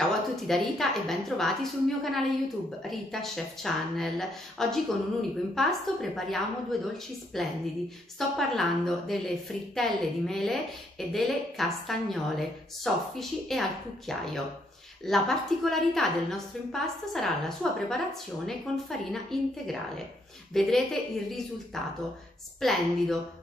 Ciao a tutti da Rita e ben trovati sul mio canale YouTube Rita Chef Channel. Oggi con un unico impasto prepariamo due dolci splendidi. Sto parlando delle frittelle di mele e delle castagnole, soffici e al cucchiaio. La particolarità del nostro impasto sarà la sua preparazione con farina integrale. Vedrete il risultato splendido,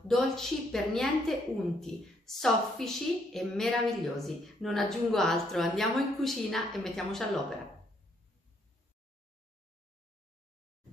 dolci per niente unti, soffici e meravigliosi. Non aggiungo altro, andiamo in cucina e mettiamoci all'opera.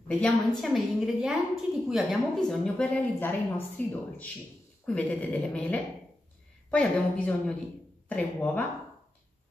Vediamo insieme gli ingredienti di cui abbiamo bisogno per realizzare i nostri dolci. Qui vedete delle mele, poi abbiamo bisogno di tre uova,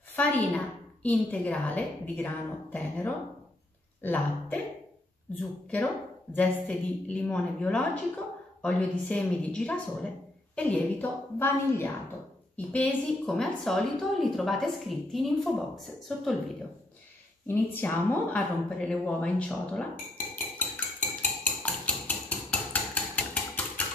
farina integrale di grano tenero, latte, zucchero, zeste di limone biologico, olio di semi di girasole e lievito vanigliato. I pesi, come al solito, li trovate scritti in info box sotto il video. Iniziamo a rompere le uova in ciotola.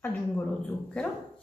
Aggiungo lo zucchero.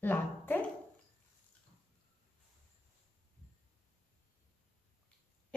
Latte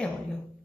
olio.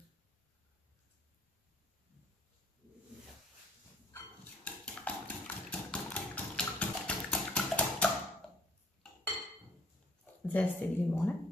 Zeste di limone.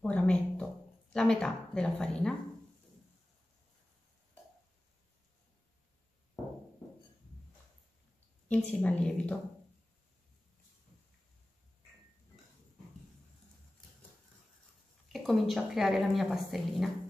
Ora metto la metà della farina insieme al lievito. E comincio a creare la mia pastellina.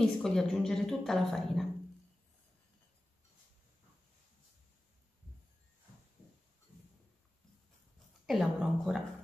Finisco di aggiungere tutta la farina. E lavoro ancora.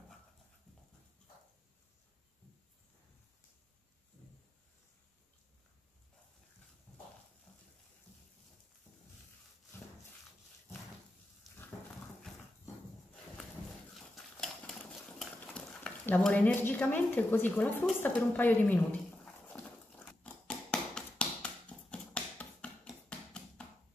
Lavoro energicamente così con la frusta per un paio di minuti.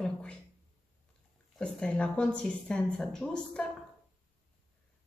eccola qui questa è la consistenza giusta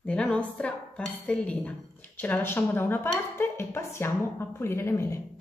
della nostra pastellina. Ce la lasciamo da una parte e passiamo a pulire le mele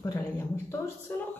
ora leviamo il torsolo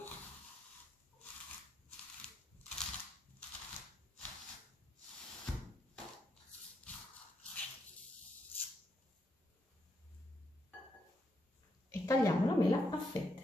tagliamo la mela a fette.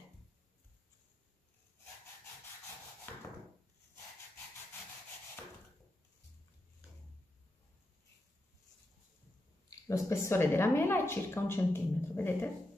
Lo spessore della mela è circa un centimetro, vedete?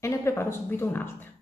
E ne preparo subito un'altra.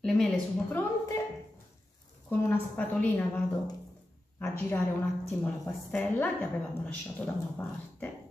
le mele sono pronte con una spatolina vado a girare un attimo la pastella che avevamo lasciato da una parte.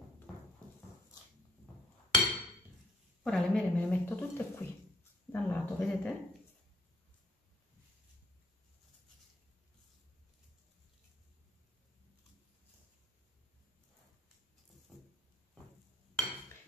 Ora le mele me le metto tutte qui dal lato vedete?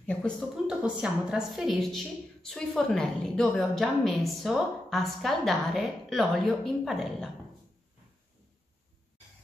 E a questo punto possiamo trasferirci sui fornelli dove ho già messo a scaldare l'olio in padella.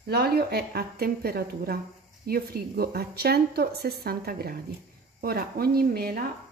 L'olio è a temperatura, io friggo a 160 gradi. Ora ogni mela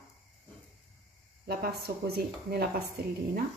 la passo così nella pastellina,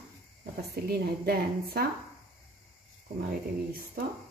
la pastellina è densa, come avete visto,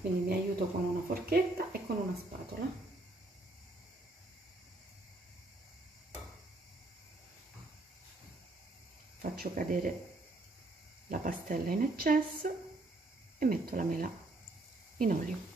quindi mi aiuto con una forchetta e con una spatola. Faccio cadere la pastella in eccesso e metto la mela in olio.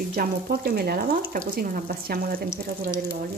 Friggiamo poche mele alla volta così non abbassiamo la temperatura dell'olio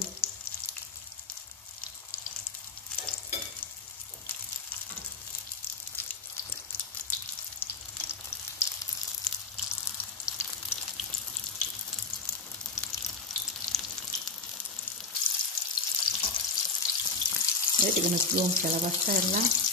vedete come gonfia la pastella?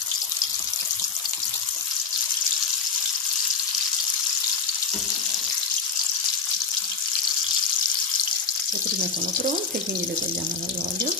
Le prime sono pronte quindi le togliamo dall'olio.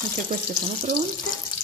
Anche queste sono pronte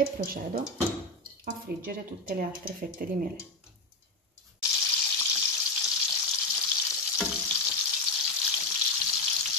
e procedo a friggere tutte le altre fette di mele.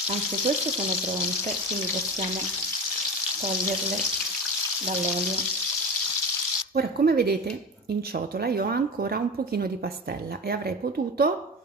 Anche queste sono pronte, quindi possiamo toglierle dall'olio. Ora, come vedete, in ciotola io ho ancora un pochino di pastella e avrei potuto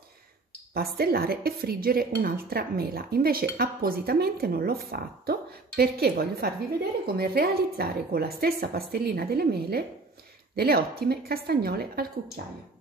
pastellare e friggere un'altra mela. Invece appositamente non l'ho fatto perché voglio farvi vedere come realizzare con la stessa pastellina delle mele delle ottime castagnole al cucchiaio.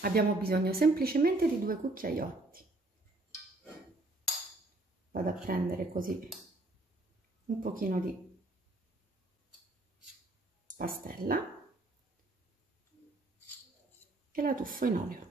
Abbiamo bisogno semplicemente di due cucchiaiotti. Vado a prendere così un pochino di pastella e la tuffo in olio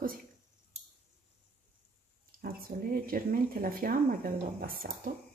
così. Alzo leggermente la fiamma che avevo abbassato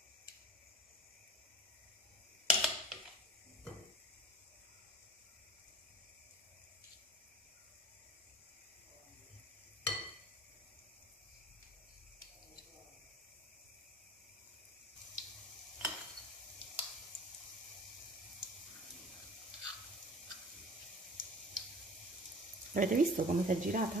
Avete visto come si è girata?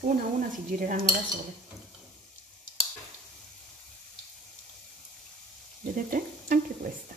Una a una si gireranno da sole. Vedete? Anche questa.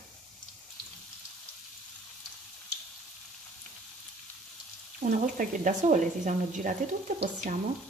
Una volta che da sole si sono girate tutte possiamo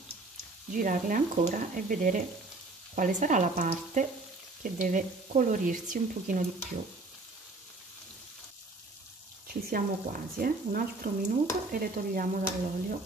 girarle ancora e vedere quale sarà la parte che deve colorirsi un pochino di più ci siamo quasi eh? un altro minuto e le togliamo dall'olio.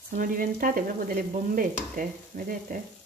Sono diventate proprio delle bombette vedete?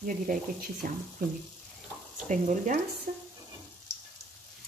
Io direi che ci siamo quindi spengo il gas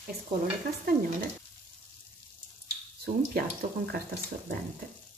e scolo le castagnole su un piatto con carta assorbente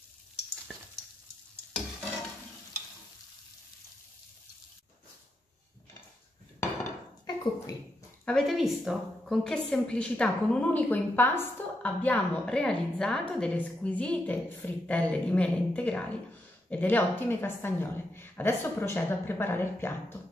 Ecco qui, avete visto con che semplicità, con un unico impasto abbiamo realizzato delle squisite frittelle di mele integrali e delle ottime castagnole. Adesso procedo a preparare il piatto.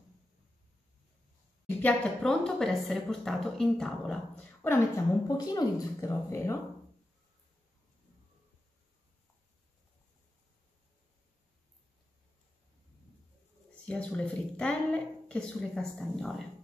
Il piatto è pronto per essere portato in tavola. Ora mettiamo un pochino di zucchero a velo sia sulle frittelle che sulle castagnole.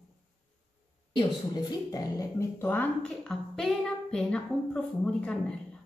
Io sulle frittelle metto anche appena appena un profumo di cannella.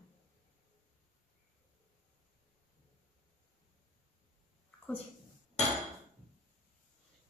Così.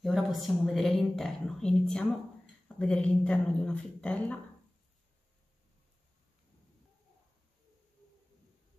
E ora possiamo vedere l'interno. Iniziamo a vedere l'interno di una frittella.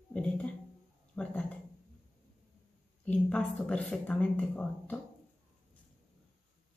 Vedete? Guardate. L'impasto perfettamente cotto.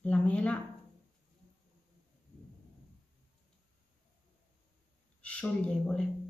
La mela scioglievole.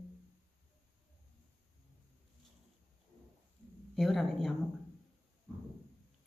E ora vediamo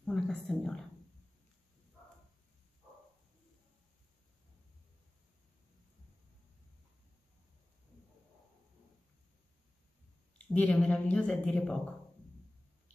una castagnola. Dire meravigliosa è dire poco.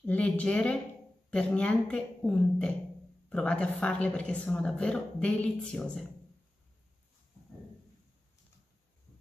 Leggere, per niente unte. Provate a farle perché sono davvero deliziose.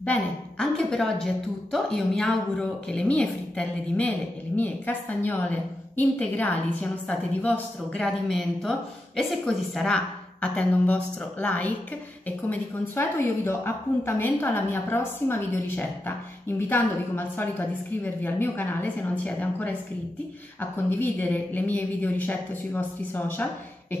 Bene, anche per oggi è tutto. Io mi auguro che le mie frittelle di mele e le mie castagnole integrali siano state di vostro gradimento e se così sarà attendo un vostro like e come di consueto io vi do appuntamento alla mia prossima videoricetta invitandovi come al solito ad iscrivervi al mio canale se non siete ancora iscritti, a condividere le mie videoricette sui vostri social e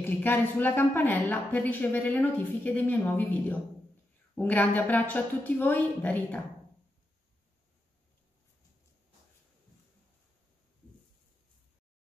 cliccare sulla campanella per ricevere le notifiche dei miei nuovi video. Un grande abbraccio a tutti voi da Rita.